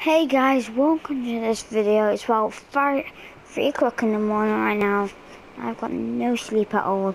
Hey guys, welcome to this video. It's about 5, 3 o'clock in the morning right now. I've got no sleep at all.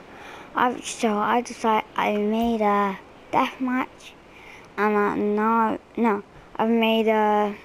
I've, so I decided I made a death match. And uh, now, no, I've made a,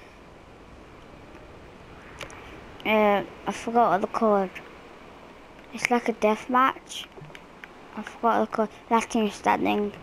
uh, I forgot what the called. It's like a death match. I forgot what the called. Last team standing.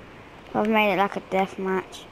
I've made it like a death match.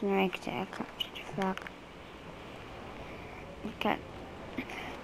Make it a captured. Okay.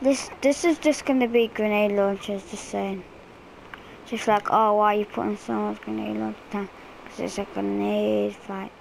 This this is just gonna be grenade launchers, just saying. Just like, oh, why are you putting so much grenade launcher down? Because it's a grenade fight.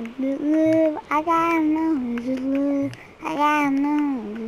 I got no I got no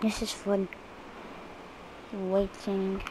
This is for Waiting.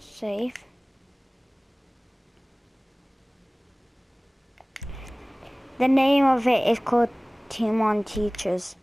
Save. The name of it is called Timon Teachers.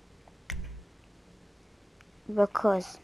Because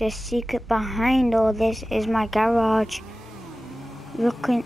The secret behind all this is my garage. Looking.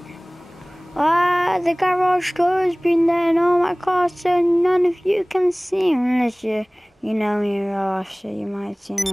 Ah, the garage door has been there in all my cars, so none of you can see him unless you, you know you're off, so you might see him.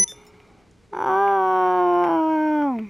Oh.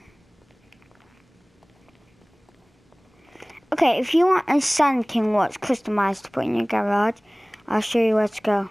Okay, if you want a Sun King watch customized to put in your garage, I'll show you where to go.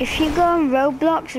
If you go on Roblox,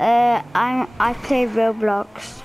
uh, I'm I play Roblox.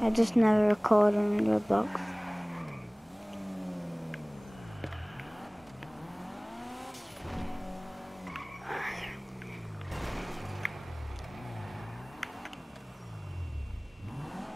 I just never record on Roblox.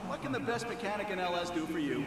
What can the best mechanic in LS do for you?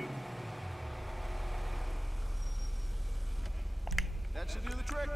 That should do the trick.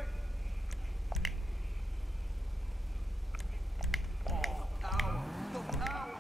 Oh, the power, the power.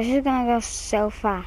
This is gonna go so fast.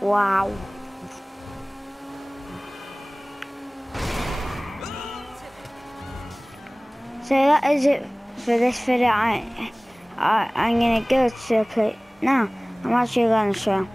Wow. So that is it for this video. I, I I'm gonna go to the play now. I'm actually gonna show.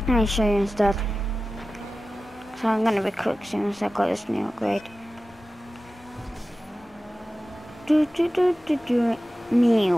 Let me show you instead. So I'm gonna be quick soon as I got this new upgrade. Do do do do do. Min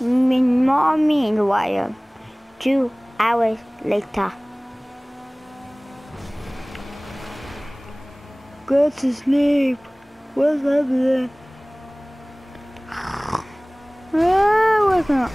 more meanwhile, two hours later. Go to sleep. What's happening? Ah, what's up.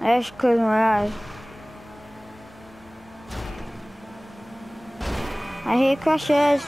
I just close my eyes. I hear crashes.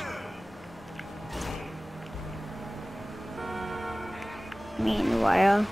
Meanwhile.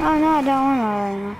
Oh no, I don't want now.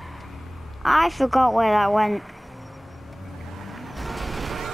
I forgot where that went.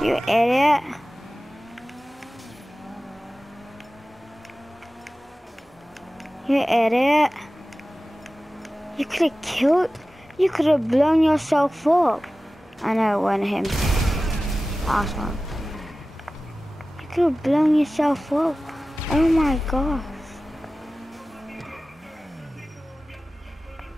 You idiot. You idiot. You could have killed, you could have blown yourself up. I know it wasn't him. Awesome. You could have blown yourself up. Oh my gosh.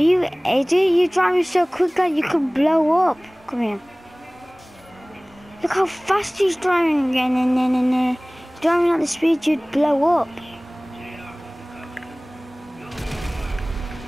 You idiot? You're driving so quick that you could blow up. Come here. Look how fast he's driving again and then and then driving at the speed you'd blow up.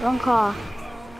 Wrong car.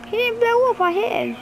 He didn't blow up, I hit him.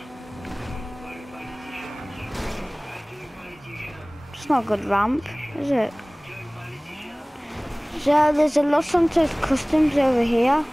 It's not a good ramp, is it? So there's a Los Santos Customs over here.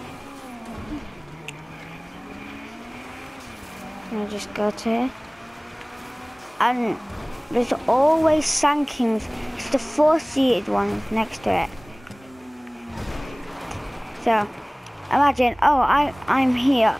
I'll just go to here. And there's always Sankings. It's the four-seated one next to it. So, imagine, oh, I, I'm here.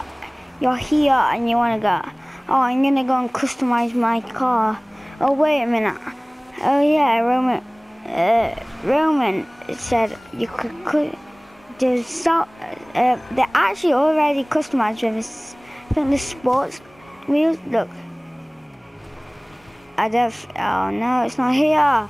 You're here and you want to go. Oh, I'm going to go and customize my car. Oh, wait a minute. Oh, yeah, Roman. Uh, Roman said you could, could there's so, uh, they're actually already customized with I think the sports wheels. Look. I don't. Oh no, it's not here. I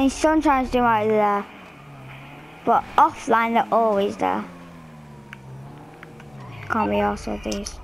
mean, sometimes they might be there, but offline they're always there. Can't be also these.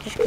Just.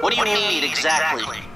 What do you need exactly?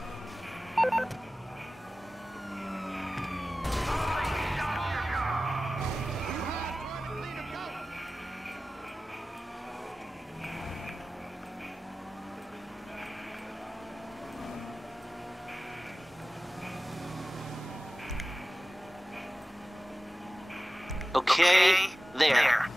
Okay, there.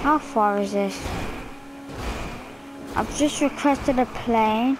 How far is this? I've just requested a plane.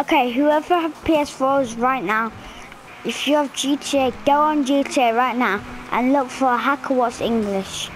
Okay, whoever has PS4s right now, if you have GTA, go on GTA right now and look for Hacker What's English.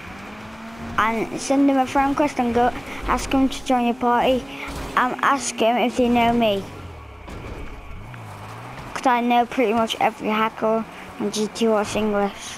And send him a friend request and go ask him to join your party. And ask him if they know me. Because I know pretty much every hacker on GTA What's English.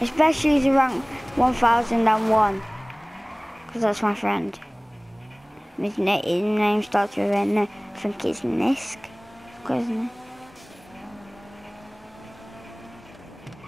Especially the rank 1001. Because that's my friend. His, name starts with N. I think it's Nisk. Isn't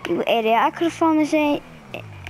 idiot, I could have found this a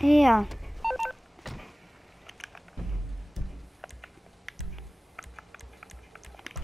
here.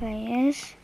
There he is.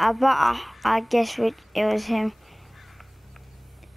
I bet I, I guess it, it was him.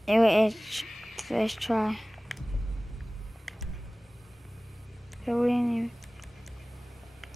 It was his first try.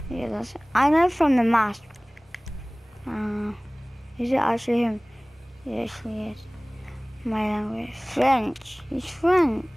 Yeah, that's I know from the mask. Uh, is it actually him? Yes, he is. My language. French. He's French.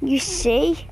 You see?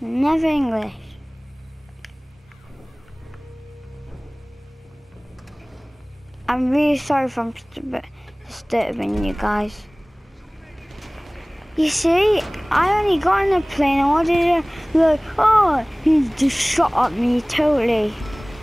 Never English. I'm really sorry if I'm disturbing you guys. You see, I only got on the plane and did it like, oh, he just shot at me totally.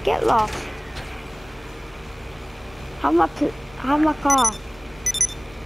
Get lost. Have my, have my car.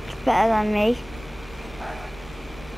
It's better than me.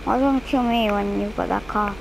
Why don't you kill me when you've got that car?